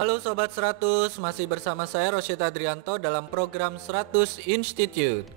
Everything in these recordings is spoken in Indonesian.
Halo Sobat 100, masih bersama saya Rosyid Adrianto dalam program 100 Institute.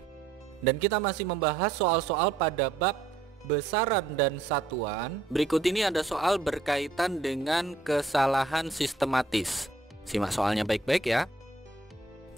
Dan kita masih membahas soal-soal pada bab besaran dan satuan. Berikut ini ada soal berkaitan dengan kesalahan sistematis. Simak soalnya baik-baik ya.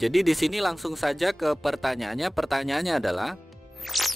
Jadi di sini langsung saja ke pertanyaannya. Pertanyaannya adalah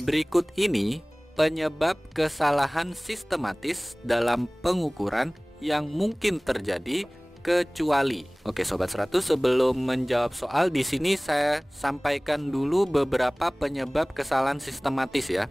Berikut ini penyebab kesalahan sistematis dalam pengukuran yang mungkin terjadi kecuali. Oke sobat 100 sebelum menjawab soal di sini saya sampaikan dulu beberapa penyebab kesalahan sistematis ya.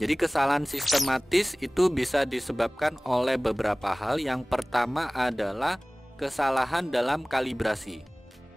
Jadi kesalahan sistematis itu bisa disebabkan oleh beberapa hal. Yang pertama adalah kesalahan dalam kalibrasi.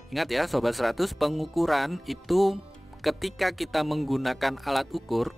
Ingat ya sobat 100 pengukuran itu ketika kita menggunakan alat ukur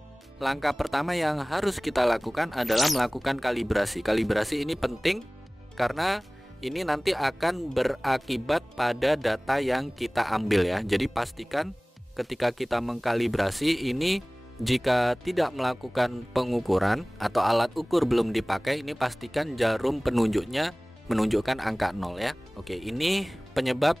langkah pertama yang harus kita lakukan adalah melakukan kalibrasi. Kalibrasi ini penting karena ini nanti akan berakibat pada data yang kita ambil ya. Jadi pastikan ketika kita mengkalibrasi ini jika tidak melakukan pengukuran atau alat ukur belum dipakai ini pastikan jarum penunjuknya menunjukkan angka 0 ya. Oke, ini penyebab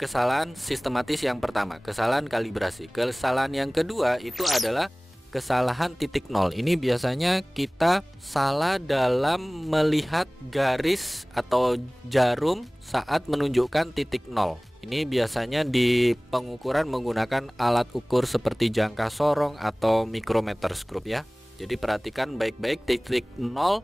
kesalahan sistematis yang pertama, kesalahan kalibrasi. Kesalahan yang kedua itu adalah kesalahan titik nol. Ini biasanya kita salah dalam melihat garis atau jarum saat menunjukkan titik nol. Ini biasanya di pengukuran menggunakan alat ukur seperti jangka sorong atau mikrometer skrup ya. Jadi perhatikan baik-baik titik nol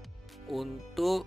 untuk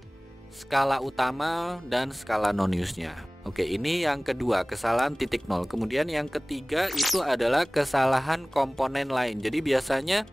skala utama dan skala noniusnya Oke, ini yang kedua, kesalahan titik nol. Kemudian yang ketiga itu adalah kesalahan komponen lain. Jadi biasanya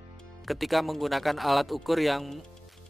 ketika menggunakan alat ukur yang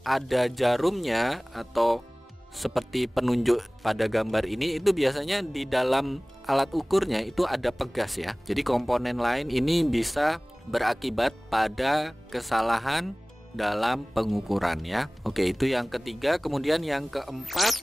ada jarumnya atau seperti penunjuk pada gambar ini itu biasanya di dalam alat ukurnya itu ada pegas ya. Jadi komponen lain ini bisa berakibat pada kesalahan dalam pengukuran ya. Oke, itu yang ketiga. Kemudian yang keempat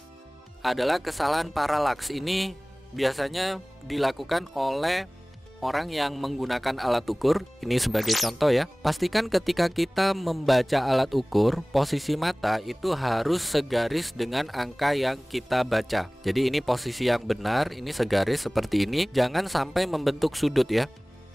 adalah kesalahan paralaks ini biasanya dilakukan oleh orang yang menggunakan alat ukur. Ini sebagai contoh ya. Pastikan ketika kita membaca alat ukur posisi mata itu harus segaris dengan angka yang kita baca. Jadi ini posisi yang benar ini segaris seperti ini. Jangan sampai membentuk sudut ya.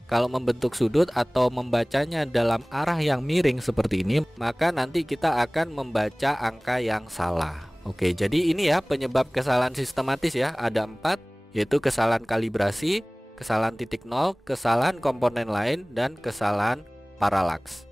Kalau membentuk sudut atau membacanya dalam arah yang miring seperti ini maka nanti kita akan membaca angka yang salah Oke, jadi ini ya penyebab kesalahan sistematis ya. Ada empat, yaitu kesalahan kalibrasi, kesalahan titik nol, kesalahan komponen lain, dan kesalahan paralaks.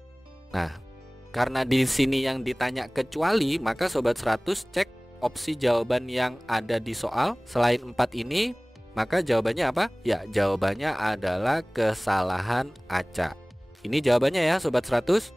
Nah, karena di sini yang ditanya kecuali, maka Sobat 100 cek opsi jawaban yang ada di soal. Selain empat ini, maka jawabannya apa? Ya, jawabannya adalah kesalahan acak. Ini jawabannya ya Sobat 100.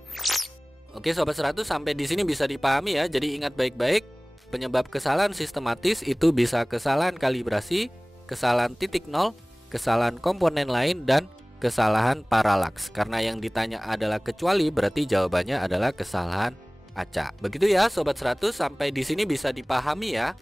Oke Sobat 100 sampai di sini bisa dipahami ya. Jadi ingat baik-baik Penyebab kesalahan sistematis itu bisa kesalahan kalibrasi, kesalahan titik nol, kesalahan komponen lain, dan kesalahan paralaks. Karena yang ditanya adalah kecuali, berarti jawabannya adalah kesalahan acak. Begitu ya Sobat 100, sampai di sini bisa dipahami ya.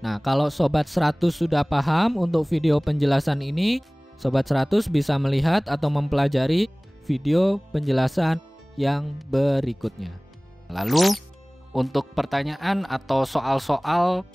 Nah, kalau Sobat 100 sudah paham untuk video penjelasan ini, Sobat 100 bisa melihat atau mempelajari video penjelasan yang berikutnya. Lalu, untuk pertanyaan atau soal-soal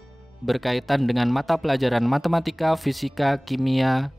berkaitan dengan mata pelajaran matematika, fisika, kimia,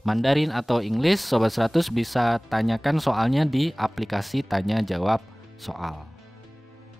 Mandarin atau Inggris, Sobat 100 bisa tanyakan soalnya di aplikasi tanya jawab soal.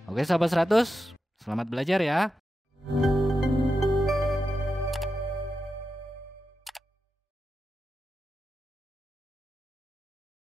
Oke Sobat 100, selamat belajar ya.